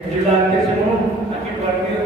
जिल्हा अध्यक्ष म्हणून अखिल भारतीय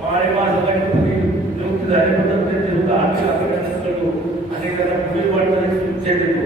माळे महासंघाची नियुक्ती झाल्याबद्दल त्यांचे सुद्धा आर्थिक अभिनंदन करतो. आणि त्यांना पुढील वाटचालीस शुभेच्छा देतो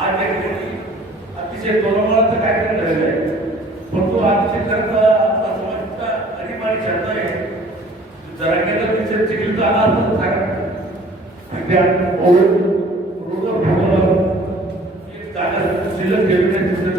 आज या ठिकाणी अतिशय गौरवाचा कार्यक्रम झालेला आहे. परंतु तो अतिशय खरं तर आपला समाज इतका अनिवार्य शब्द आहे. जरा गेलं तिथे चिखलीचा आला असं तर सांगा त्या रोड रोडवर एक जागा शिल्लक ठेवली नाही तिथे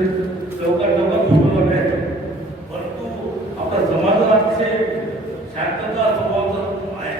लवकर लवकर फुटवलं नाही परंतु आपला समाज हा अतिशय शांतता स्वभावाचा आहे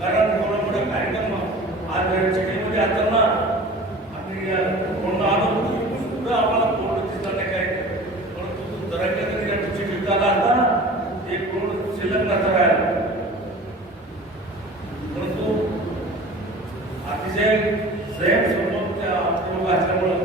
कारण एवढा मोठा कार्यक्रम आज चिठ्ठीमध्ये आणि कोण आलो सुद्धा आम्हाला कोण दिसला नाही काय परंतु जरा तरी या आला असता एक शिल्लक नसता राहिला. परंतु अतिशय संयम स्वभाव त्या असल्यामुळं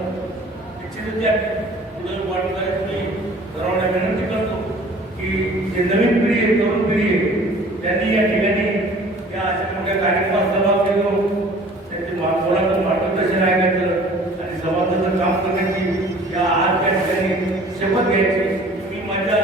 पुढे तुम्ही सर्वांना विनंती करतो की जे नवीन पिढी आहे तरुण पिढी आहे त्यांनी या ठिकाणी या अशा मोठ्या कार्यक्रमात सहभाग घेऊन त्यांचे कोणाचं मार्गदर्शन ऐकायचं आणि समाजाचं या आज त्या ठिकाणी शपथ घ्यायची. मी माझ्या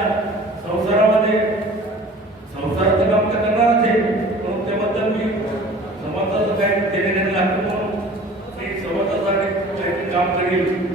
संसारामध्ये संसाराचं काम तर करणारच आहे म्हणून त्याबद्दल मी समाजाचं काही देणे घेणे लागतं म्हणून मी समाजासाठी काहीतरी काम करेल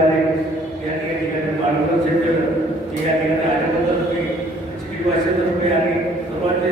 कार्यालय या ठिकाणी माणगाव सेंटर जे या ठिकाणी आल्याबद्दल एच डी वाशिंदतर्फे आणि सर्वांचे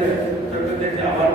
तर्फे त्यांचे आभार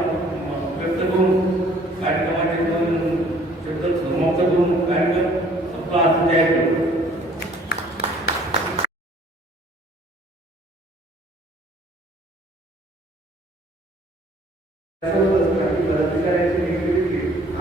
व्यक्त करून कार्यक्रमाचे दोन शब्द समाप्त करून कार्यक्रम सप्ताह तयार केला.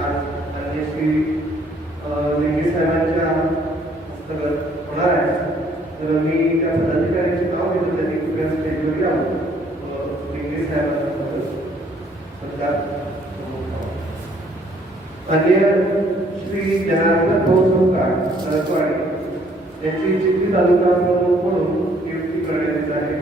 आज अन्य श्री लिंगे साहेबांनी सगळं होणार आहे. तर मी त्या पदाधिकाऱ्यांचे नाव घेतो त्यांनी कृपया स्टेजमध्ये आलो इंग्लिश साहेबांना अन्य श्री जनार्दन भाऊसोकार सरकवाडे यांची चिठ्ठी तालुका म्हणून नियुक्ती करण्यात येत आहे.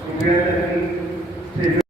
कृपया त्यांनी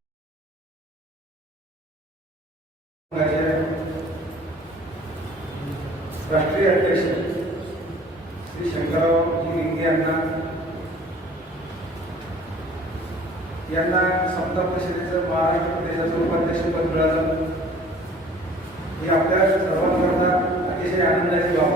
ही आपल्या सर्वांकरता अतिशय आनंदाची बाब.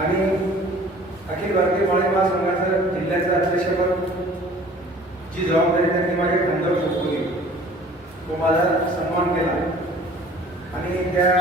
आणि अखिल भारतीय माळी महासंघाचं जिल्ह्याचं अध्यक्षपद जी जबाबदारी त्यांनी माझ्या खांद्यावर सोपवली तो माझा सन्मान केला. आणि त्या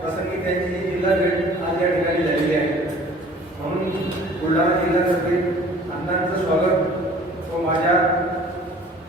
प्रसंगी त्यांची जी जिल्हा भेट आज या ठिकाणी झालेली आहे. म्हणून बुलढाणा जिल्ह्यातर्फे अण्णांचं स्वागत व माझ्या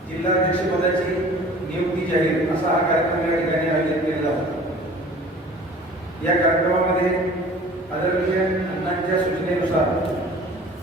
जिल्हाध्यक्षपदाची नियुक्ती जाहीर असा हा कार्यक्रम या ठिकाणी आयोजित केलेला होता. या कार्यक्रमामध्ये आदरणीय अण्णांच्या सूचनेनुसार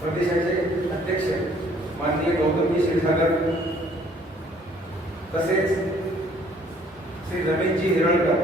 प्रदेशाचे अध्यक्ष माननीय गौतमजी क्षीरसागर तसेच श्री रमेशजी हिरळकर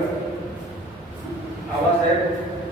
आबासाहेब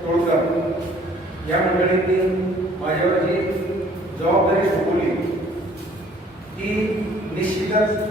तोडकर या मंडळींनी माझ्यावर जी जबाबदारी सोपवली. ती निश्चितच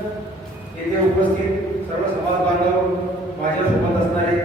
येथे उपस्थित सर्व समाज बांधव माझ्यासोबत असणारे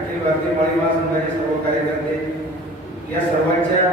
अखिल भारतीय माळी महासंघाचे सर्व कार्यकर्ते या सर्वांच्या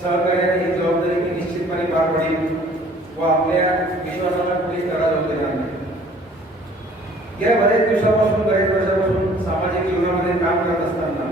सहकार्याने ही जबाबदारी मी निश्चितपणे पार पडेल व आपल्या विश्वासाला कुठेही तडा जाऊ देणार नाही. गेल्या बऱ्याच दिवसापासून बऱ्याच वर्षापासून सामाजिक जीवनामध्ये काम करत असताना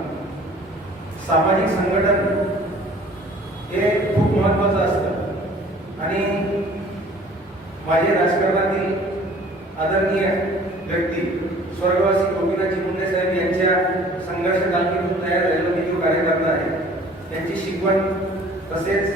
सामाजिक संघटन हे खूप महत्वाचं असतं. आणि माझे राजकारणातील आदरणीय व्यक्ती स्वर्गवासी गोपीनाथजी मुंडे साहेब यांच्या संघर्ष कालखीतून तयार झालेला मी जो कार्यकर्ता आहे त्यांची शिकवण तसेच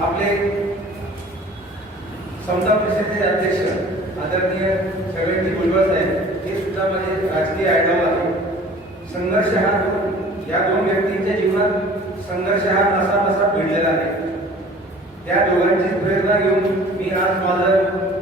आपले समता परिषदेचे अध्यक्ष आदरणीय सगळ्यांचे भुजबळ साहेब हे सुद्धा माझे राजकीय आयडॉल आहे संघर्ष हा या दोन व्यक्तींच्या जीवनात संघर्ष हा नसा नसा भिडलेला आहे. त्या दोघांची प्रेरणा घेऊन मी आज माझं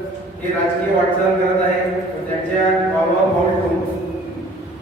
हे राजकीय वाटचाल करत आहे. त्यांच्या भावा पाऊल ठेवून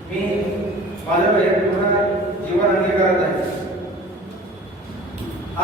मी माझं हे पूर्ण जीवन अंगीकारत आहे.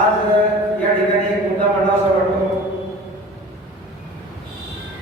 आज या ठिकाणी एक मुद्दा मांडावासा वाटतो.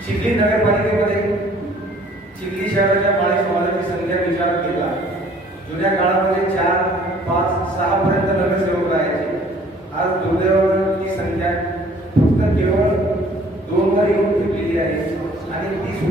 चिखली नगरपालिकेमध्ये चिखली शहराच्या माळी समाजाची संख्या विचार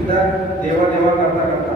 सुद्धा देवा देवा करता करता.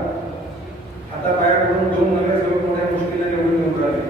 आता बाहेर दोन दोन नगरसेवक मोठ्या मुश्किला निवडून घेऊन राहिले.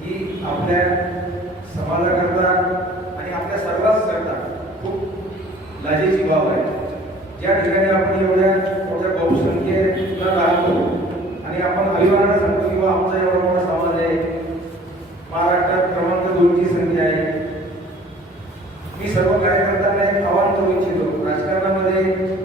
ही आपल्या समाजाकरता आणि आपल्या सर्वांच करता खूप लाजेची बाब आहे. ज्या ठिकाणी आपण एवढ्या मोठ्या बहुसंख्येला राहतो आणि आपण अभिमानाने सांगतो की बा आमचा एवढा मोठा समाज आहे. महाराष्ट्रात क्रमांक दोनची संख्या आहे. मी सर्व कार्यकर्त्यांना एक आवाहन करू इच्छितो. राजकारणामध्ये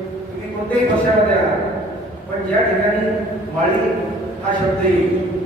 कोणत्याही पक्षामध्ये आहात पण ज्या ठिकाणी माळी हा शब्द येईल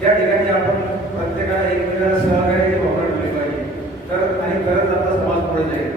त्या ठिकाणी आपण प्रत्येकाला एकमेकाला सहकार्याची भावना ठेवली पाहिजे. तर आणि करत जाता समाज पुढे जाईल.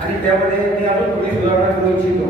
आणि त्यामध्ये मी अजून पुढे सुधारणा करू इच्छितो.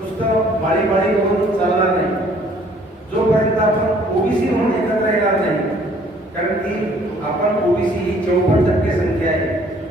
नुसतं माळी माळी करून चालणार नाही. जोपर्यंत आपण ओबीसी म्हणून एकत्र येणार नाही कारण की आपण ओबीसी ही चौपन्न टक्के संख्या आहे.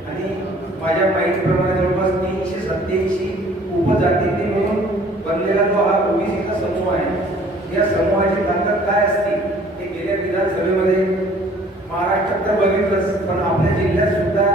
आणि माझ्या माहितीप्रमाणे जवळपास तीनशे सत्याऐंशी उपजातींनी म्हणून बनलेला जो हा ओबीसीचा समूह आहे या समूहाची ताकद काय असते हे गेल्या विधानसभेमध्ये महाराष्ट्रात तर बघितलंच पण आपल्या जिल्ह्यात सुद्धा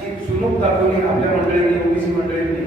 ती चुनूक दाखवली आपल्या मंडळींनी ओबीसी मंडळींनी.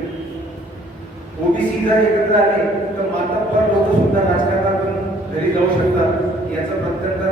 ओबीसी जर एकत्र आले तर मातब्बर लोक सुद्धा राजकारणातून घरी जाऊ शकतात याचं प्रत्यंतर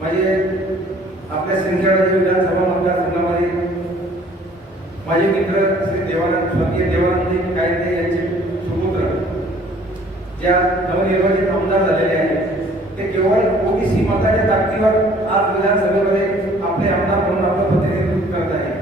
म्हणजे आपल्या सिंदखेड विधानसभा माझे मित्र श्री देवानंद स्वर्गीय देवानंद कायदे यांचे सुपुत्र ज्या नवनिर्वाचित आमदार झालेले आहेत ते केवळ ओबीसी मताच्या ताकदीवर आज विधानसभेमध्ये आपले आमदार म्हणून आपलं प्रतिनिधित्व करत आहे.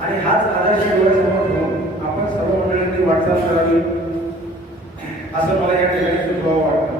आणि हाच आदर्श डोळ्यासमोर ठेवून आपण सर्व मंडळांनी वाटचाल करावी असं मला या ठिकाणी सुचवावं वाटतं.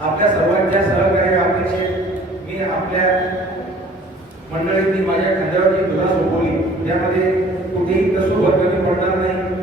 आपल्या सर्वांच्या सहकार्य अपेक्षेत मी आपल्या मंडळींनी माझ्या खांद्यावरची धुरा सोपवली त्यामध्ये कुठेही कसू भर कमी पडणार नाही.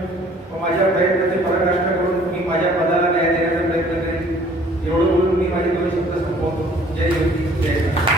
माझ्या प्रयत्नाचे पराकाष्ठा करून मी माझ्या पदाला न्याय देण्याचा प्रयत्न करेन. एवढं बोलून मी माझे दोन शब्द संपवतो. जय हिंद जय महाराष्ट्र.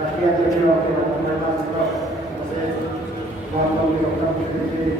राष्ट्रीय अध्यक्ष आपल्याला तसेच महात्मा म्हणजे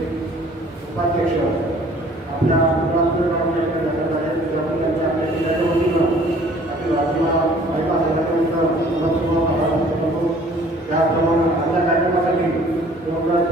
उपाध्यक्ष आपल्या मुलांकडे राहून त्यांच्या आपल्या जिल्ह्याच्या वतीनं आपली बाजूला महिला संघटनेचं महत्त्व आभार करतो त्याप्रमाणे आपल्या कार्यक्रमासाठी योगदान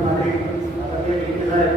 नागरिक आता ते इथे आहेत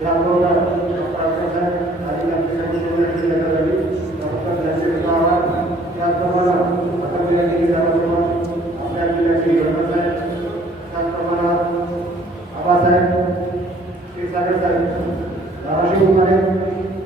त्याबरोबर डॉक्टर साहेब आणि त्यांची देण्यात आली डॉक्टर त्यांचे आभार त्याचप्रमाणे आता मी या ठिकाणी झाल्याबरोबर आपल्या जिल्ह्याचे गणपत साहेब त्याचप्रमाणात आबासाहेब क्षीरसागर साहेब धाराशिव उमाडे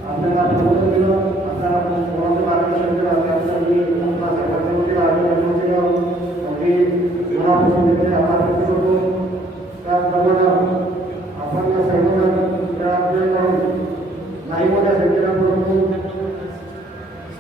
आपल्याला प्रबोधन दिलं आपल्याला सर्वांचं मार्गदर्शन केलं आणि आपल्या मी आपला सर्वांच्या वतीनं अभिनंदन केलं अगदी मनापासून तिथे आभार व्यक्त करतो त्याचप्रमाणे आपण या सर्वजण त्या आपल्याला नाही मोठ्या संख्येला परंतु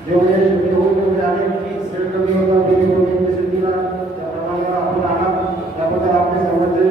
जेवढे शक्य होईल तेवढे अनेक सेल कमी होता कमी होते सिद्धीला त्याप्रमाणे आपण आला त्याबद्दल आपले सर्वांचे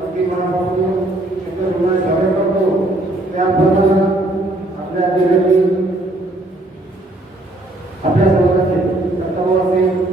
अगदी मनापासून शब्द सुद्धा स्वागत करतो त्याप्रमाणे आपल्या जिल्ह्यातील आपल्या सर्वांचे कर्तव्य असेल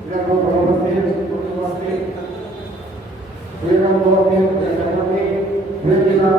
क्रियाक्रम बरोबर असेल कुटुंब असेल वेगळा बरोबर असेल या सर्वांनी वेळ दिला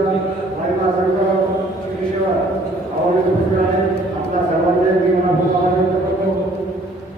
महिला सरकार शिक्षण आवडीचं पुस्तक आहे आपल्या सर्वांच्या जीवनात आभार व्यक्त करतो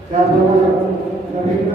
त्याचबरोबर नवीन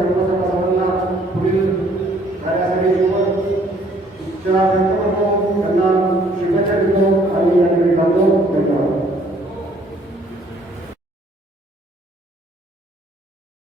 नियुक्त